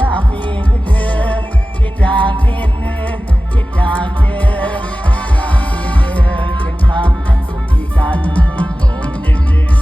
อยากมีเธอคิดากนเธอคิดากเจออยากมีเธอเป็นคำสุขีกันลมเย็นเย็น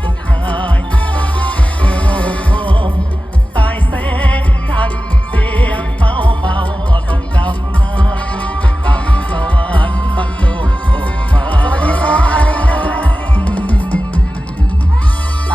ทุกายเออโคมตายแสงจันเสียงเป่าเป่าส่งกำนันกำสวรรค์บรรลุส่งมาสวั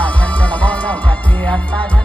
าฉันจะระวัล่ากัเกลียดต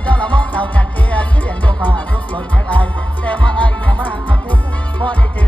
wanted to